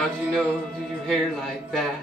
How'd you know to your hair like that?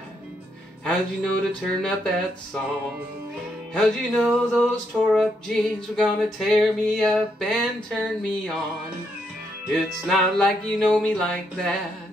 How'd you know to turn up that song? How'd you know those tore up jeans were gonna tear me up and turn me on? It's not like you know me like that.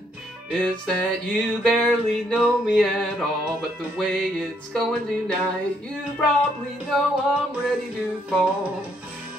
It's that you barely know me at all. But the way it's going tonight, you probably know I'm ready to fall.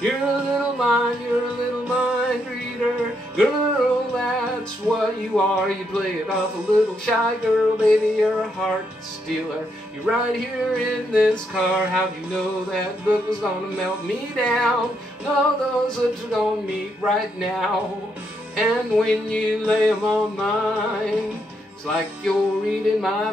You're a little mind, you're a little mind reader. Girl, that's what you are. You play it off a little shy girl, baby, you're a heart stealer. You're right here in this car. How'd you know that book was gonna melt me down? No, those lips are gonna meet right now. And when you lay them on mine, it's like you're reading my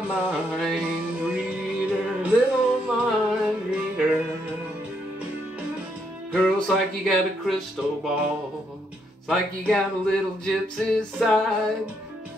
mind. Reader, little mind reader. Girls like you got a crystal ball. It's like you got a little gypsy side.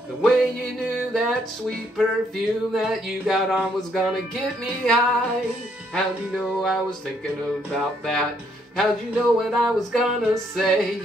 The way you knew that sweet perfume that you got on was gonna get me high. How'd you know I was thinking about that? How'd you know what I was gonna say?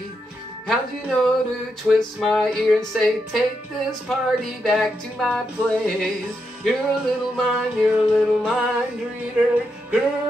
How'd you know to twist my ear and say, take this party back to my place? You're a little mind, you're a little mind reader. Girl,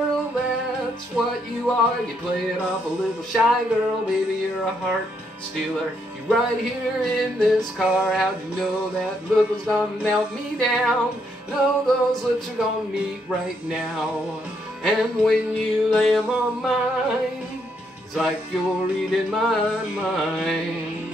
shy girl, baby, you're a heart stealer. You right here in this car. How'd you know that look was gonna melt me down? No, those lips are gonna meet right now. And when you lay 'em on mine, it's like you're reading my mind.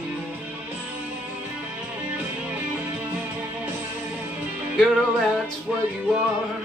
Girl, that's what you are.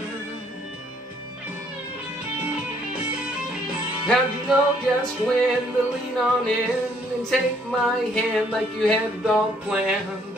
How'd you know just when to lean on in and take my hand like you had it all planned?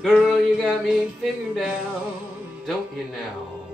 Girl, you got me figured out, don't you now?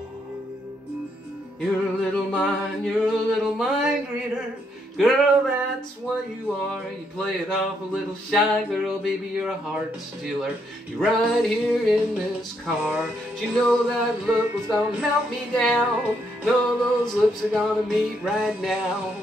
You're a little mind, you're a little mind reader. Girl, that's what you are. You play it off a little shy girl, baby, you're a heart stealer. You're right here in this car. But you know that look was gonna melt me down. No, those lips are gonna meet right now.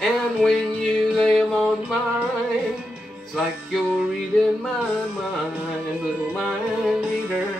And when you lay 'em on mine, it's like you're reading my mind, little mind reader.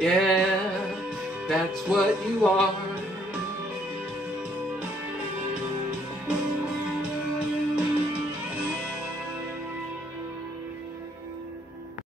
Yeah, that's what you are.